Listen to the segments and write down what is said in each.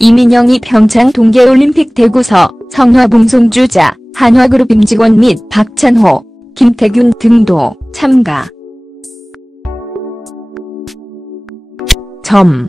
이민영이 평창 동계올림픽 대구서 성화봉 송 주자 한화그룹 임직원 및 박찬호, 김태균 등도 참가. 점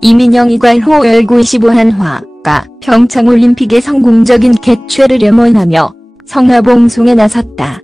이민영 이괄호 열구 25 한화가 평창올림픽의 성공적인 개최를 염원하며 성화봉송에 나섰다.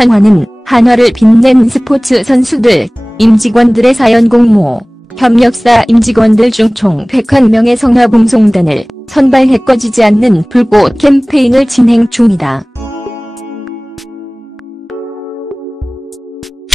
한화는 한화를 빛낸 스포츠 선수들, 임직원들의 사연 공모, 협력사 임직원들 중 총 101명의 성화봉송단을 선발해 꺼지지 않는 불꽃 캠페인을 진행 중이다.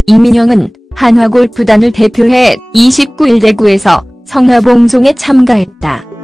이민영은 한화골프단을 대표해 29일 대구에서 성화봉송에 참가했다.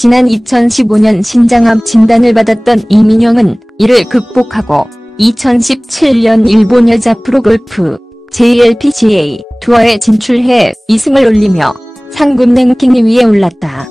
지난 2015년 신장암 진단을 받았던 이민영은 이를 극복하고 2017년 일본 여자 프로골프 JLPGA 투어에 진출해 2승을 올리며 상금 랭킹 2위에 올랐다.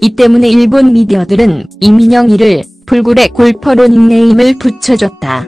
이 때문에 일본 미디어들은 이민영 이를 불굴의 골퍼로 닉네임을 붙여줬다.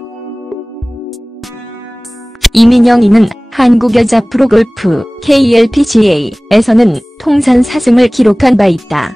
이민영이는 한국 여자 프로골프 KLPGA에서는 통산 4승을 기록한 바 있다.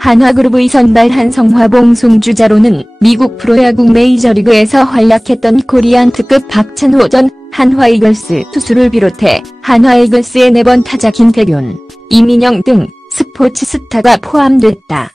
한화그룹의 선발 한 성화봉 송 주자로는 미국 프로야구 메이저리그에서 활약했던 코리안 특급 박찬호 전 한화 이글스 투수를 비롯해 한화 이글스의 4번 타자 김태균, 이민영 등 스포츠 스타가 포함됐다.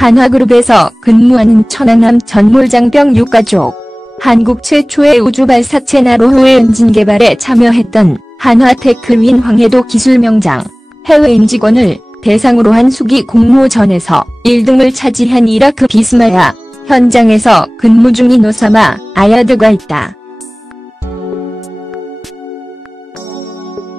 한화그룹에서 근무하는 천안함 전몰장병 유가족, 한국 최초의 우주발사체 나로호의 엔진 개발에 참여했던 한화테크윈 황해도 기술명장, 해외 임직원을 대상으로 한 수기 공모전에서 1등을 차지한 이라크 비스마야, 현장에서 근무 중인 오사마 아야드가 있다.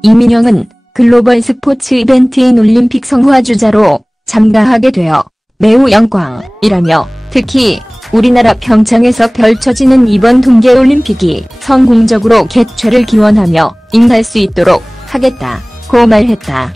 이민영은 글로벌 스포츠 이벤트인 올림픽 성화주자로 참가하게 되어 매우 영광이라며 특히 우리나라 평창에서 펼쳐지는 이번 동계올림픽이 성공적으로 개최를 기원하며 임할 수 있도록 하겠다고 말했다.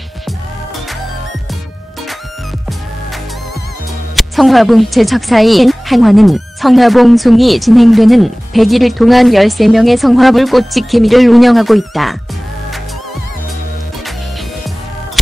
성화봉 제작사인 한화는 성화봉송이 진행되는 100일을 동안 13명의 성화불 꽃 지킴이를 운영하고 있다.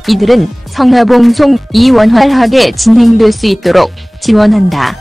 이들은 성화봉송 이 원활하게 진행될 수 있도록 지원한다.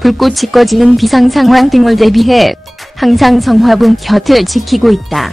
불꽃이 꺼지는 비상상황 등을 대비해 항상 성화봉 곁을 지키고 있다.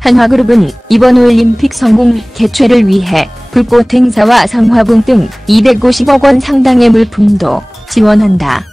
한화그룹은 이번 올림픽 성공 개최를 위해 불꽃 행사와 성화봉 등 250억 원 상당의 물품도 지원한다.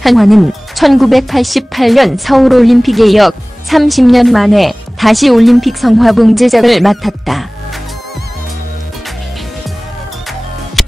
한화는 1988년 서울올림픽에 이어 30년 만에 다시 올림픽 성화봉 제작을 맡았다.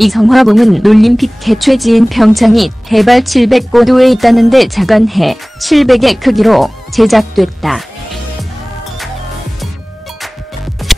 이 성화봉은 올림픽 개최지인 평창이 해발 700고도에 있다는데 자간해 700의 크기로 제작됐다.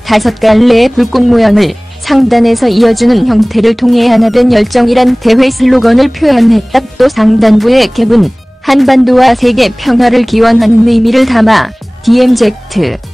다섯 갈래의 불꽃 모양을 상단에서 이어주는 형태를 통해 하나된 열정이란 대회 슬로건을 표현했다. 또 상단부의 캡은 한반도와 세계 평화를 기원하는 의미를 담아 DMZ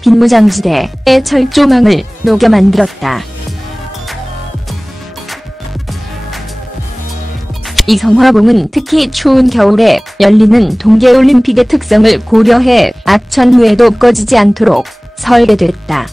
빈무장지대의 철조망을 녹여 만들었다. 이 성화봉은 특히 추운 겨울에 열리는 동계올림픽의 특성을 고려해 악천 후에도 꺼지지 않도록 설계됐다.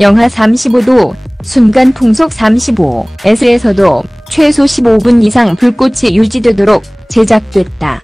영하 35도, 순간 풍속 35S에서도 최소 15분 이상 불꽃이 유지되도록 제작됐다.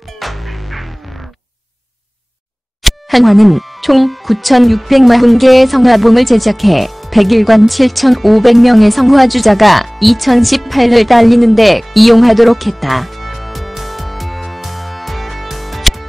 한화는 총 9,640개의 성화봉을 제작해 100일간 7,500명의 성화주자가 2018을 달리는데 이용하도록 했다.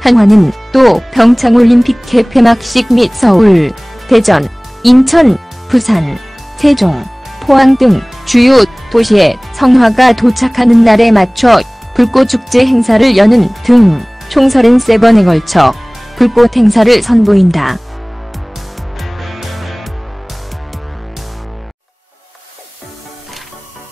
한화는 또 평창올림픽 개폐막식 및 서울, 대전, 인천, 부산, 세종, 포항 등 주요 도시에 성화가 도착하는 날에 맞춰 불꽃축제 행사를 여는 등 총 33번에 걸쳐 불꽃 행사를 선보인다.